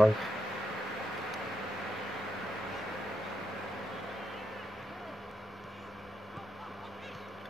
Right.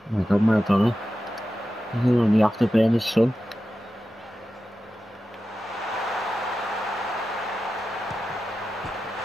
Oh my god, Maradona. He's on the afterburner, son.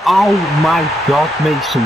Oh my god, Mason.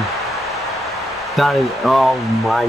That is, oh my.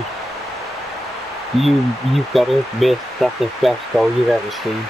You, you've got to admit that's the best goal you've ever seen.